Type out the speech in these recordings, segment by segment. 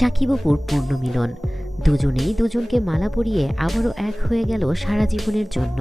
সাকিবপুর পূর্ণমিলন দুজনেই দুজনকে মালা পরিয়ে আবারও এক হয়ে গেল সারা জীবনের জন্য।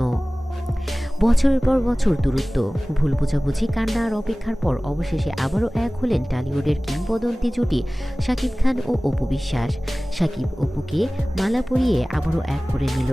বছরের পর বছর দূরত্ব, ভুল বোঝাবুঝি, কান্না আর অপেক্ষার পর অবশেষে আবারও এক হলেন টালিউডের কিংবদন্তি জুটি শাকিব খান ও অপু বিশ্বাস। শাকিব অপুকে মালা পরিয়ে আবারও এক করে নিল।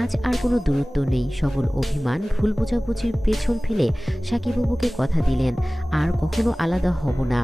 আজ আর কোনো দূরত্ব নেই সকল অভিমান, ভুল বোঝাবুঝির পেছন ফেলে শাকিব অপুকে কথা দিলেন, আর কখনো আলাদা হব না।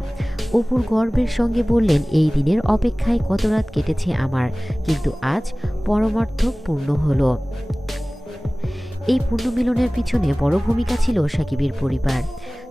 অপুর গর্বের সঙ্গে বললেন, এই দিনের অপেক্ষায় কত রাত কেটেছে আমার, কিন্তু আজ পরমার্থক পূর্ণ হলো। এই পুণ্যমিলনের পিছনে বড় ভূমিকা ছিল সাকিবের পরিবার।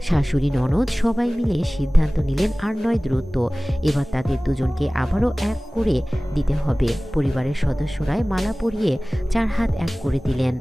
শাশুড়ি, ননদ সবাই মিলে সিদ্ধান্ত নিলেন আর নয় দ্রুত। এবার তাদের দুজনকে আবারও এক করে দিতে হবে। পরিবারের সদস্যরাই মালা পরিয়ে চার হাত এক করে দিলেন।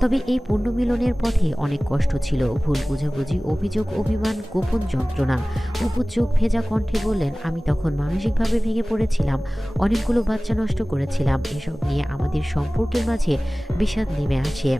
তবে এই পুণ্যমিলনের পথে অনেক কষ্ট ছিল। ভুল বুঝাবুঝি, অভিযোগ, অভিমান, গোপন যন্ত্রণা অপু চোখ ভেজা কণ্ঠে বললেন, আমি তখন মানসিকভাবে ভেঙে পড়েছিলাম, অনেকগুলো বাচ্চা নষ্ট করেছিলাম, এসব নিয়ে আমাদের সম্পর্কের মাঝে বিষাদ নেমে আসে।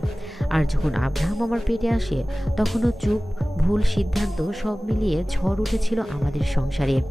আর যখন আব্রাহাম আমার পেটে আসে, তখনও চুপ ভুল সিদ্ধান্ত সব মিলিয়ে ঝড় উঠেছিল আমাদের সংসারে।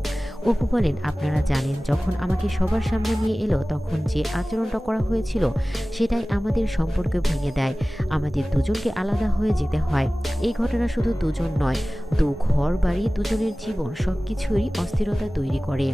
অপু বলেন, আপনারা জানেন, যখন আমাকে সবার সামনে নিয়ে এলো, তখন যে আচরণটা করা হয়েছিল, সেটাই আমাদের সম্পর্ক ভেঙে দেয়। আমাদের দুজনকে আলাদা হয়ে যেতে হয়। এই ঘটনা শুধু দুজন নয়, দু ঘর বাড়ি, দুজনের জীবন সব কিছুরই অস্থিরতা তৈরি করে।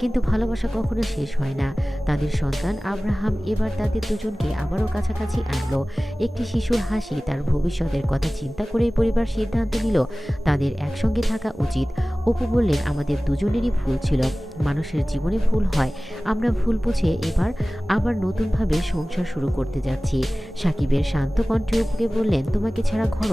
কিন্তু ভালোবাসা কখনো শেষ হয় না। তাদের সন্তান আব্রাহাম এবার তাদের দুজনকে আবারও কাছাকাছি আনলো। একটি শিশুর হাসি তার ভবিষ্যতের কথা চিন্তা করে পরিবার সিদ্ধান্ত নিল, তাদের একসঙ্গে থাকা উচিত। অপু বললেন, আমাদের দুজনেরই ভুল ছিল। মানুষের জীবনে ভুল হয়। আমরা ভুল বুঝে এবার আবার নতুনভাবে সংসার শুরু করতে যাচ্ছি। সাকিবের শান্ত কণ্ঠে অপুকে বললেন, তোমাকে ছাড়া ঘর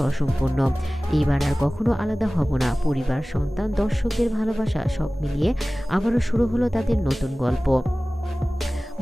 অসম্পূর্ণ। এইবার আর কখনো আলাদা হব না। পরিবার, সন্তান, দর্শকদের ভালোবাসা সব মিলিয়ে আবারও শুরু হলো তাদের নতুন গল্প।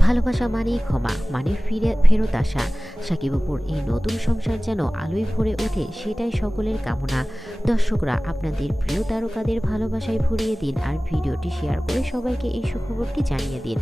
ভালোবাসা মানেই ক্ষমা মানে ফিরে, ফেরত আসা। সাকিব সাকিবপুর, এই নতুন সংসার যেন আলোয় ভরে ওঠে, সেটাই সকলের কামনা। দর্শকরা, আপনাদের প্রিয় তারকাদের ভালোবাসায় ভরিয়ে দিন আর ভিডিওটি শেয়ার করে সবাইকে এই সুখবরটি জানিয়ে দিন।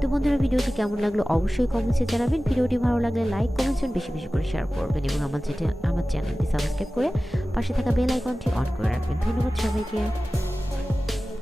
তো বন্ধুরা, ভিডিওটি কেমন লাগল অবশ্যই কমেন্টসে জানাবেন। ভিডিওটি ভালো লাগলে লাইক কমেন্টস বেশি বেশি করে শেয়ার করবেন এবং আমার যেটা, আমার চ্যানেলটি সাবস্ক্রাইব করে পাশে থাকা বেল আইকনটি অন করে রাখবেন। ধন্যবাদ সবাইকে।